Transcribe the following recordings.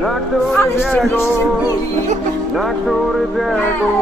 Na który Ale się biegu, wyszybili. na który biegu,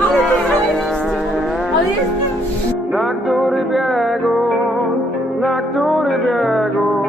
Ale to zajebiście. Ale jestem... na który biegu, na który biegu,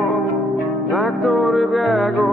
na który biegu,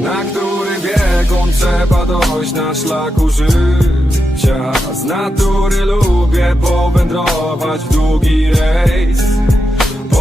Na który bieg on trzeba dojść na szlaku życia? Z natury lubię powędrować w długi rejs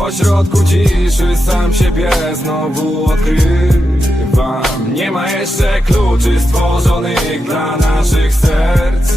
Po środku ciszy sam siebie znowu odkrywam. Nie ma jeszcze kluczy stworzonych dla naszych serc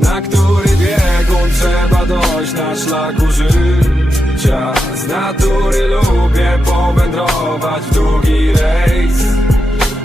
na który biegun trzeba dojść na szlaku życia. Z natury lubię powędrować w długi rejs.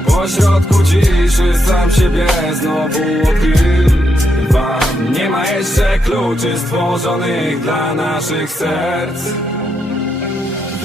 Po środku ciszy sam siebie znowu odkrywam. Nie ma jeszcze kluczy stworzonych dla naszych serc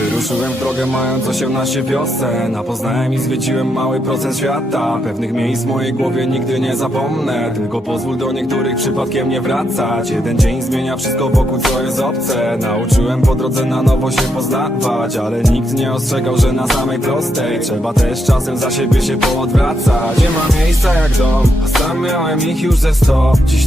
Wyruszyłem w drogę mając 18 wiosen A poznałem i zwiedziłem mały procent świata. Pewnych miejsc w mojej głowie nigdy nie zapomnę Tylko pozwól do niektórych przypadkiem nie wracać. Jeden dzień zmienia wszystko wokół co jest obce. Nauczyłem po drodze na nowo się poznawać Ale nikt nie ostrzegał, że na samej prostej. Trzeba też czasem za siebie się poodwracać. Nie ma miejsca jak dom, a sam miałem ich już ze sto. Dziś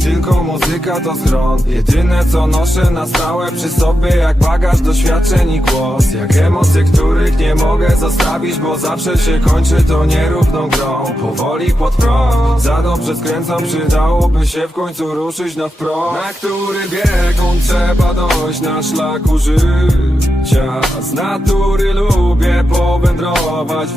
tylko muzyka to schron Jedyne co noszę na stałe przy sobie Jak bagaż doświadczeń i głos Jak emocje, których nie mogę zostawić Bo zawsze się kończy to nierówną grą. Powoli pod prąd Za dobrze skręcam, przydałoby się w końcu ruszyć na wprost Na który biegun trzeba dojść na szlaku życia. Z natury lubię powędrować w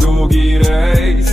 długi rejs.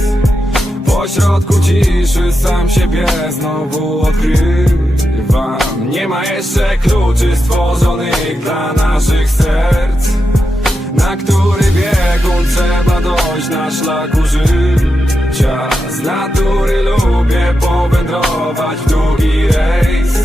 Po środku ciszy sam siebie znowu odkrywam. Nie ma jeszcze kluczy stworzonych dla naszych serc Na który biegun trzeba dojść na szlaku życia? Z natury lubię powędrować w długi rejs.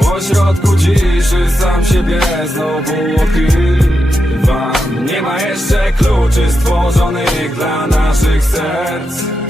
Po środku ciszy sam siebie znowu odkrywam Nie ma jeszcze kluczy stworzonych dla naszych serc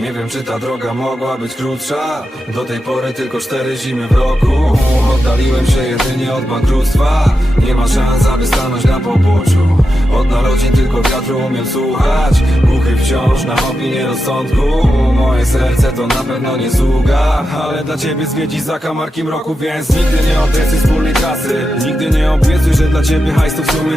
nie wiem czy ta droga mogła być krótsza. Do tej pory tylko cztery zimy w roku. Oddaliłem się jedynie od bankructwa. Nie ma szans, aby stanąć na poboczu. Od narodzin tylko wiatru umiem słuchać. Głuchy wciąż na opinię rozsądku. Moje serce to na pewno nie sługa Ale dla ciebie zwiedzi za kamarkiem roku Więc nigdy nie obiecuj wspólnej kasy Nigdy nie obiecuj, że dla ciebie hajs to w sumie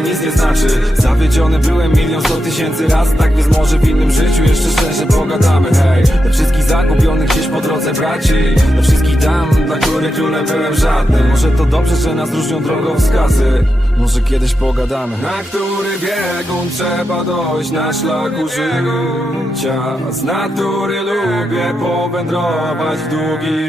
nic nie znaczy. Zawiedziony byłem milion sto tysięcy razy Tak więc może w innym życiu jeszcze szczerze pogadamy Hej, dla wszystkich zagubionych gdzieś po drodze braci. Dla wszystkich dam, dla których królem byłem żadnym. Może to dobrze, że nas różnią drogowskazy. Może kiedyś pogadamy. Na który biegun trzeba dojść na szlaku życia Z natury lubię powędrować w długi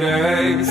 rejs?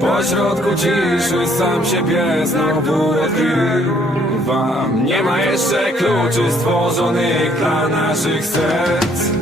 Po środku ciszy sam siebie znowu odkrywam. Nie ma jeszcze kluczy stworzonych dla naszych serc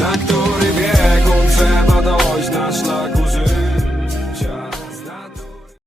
na który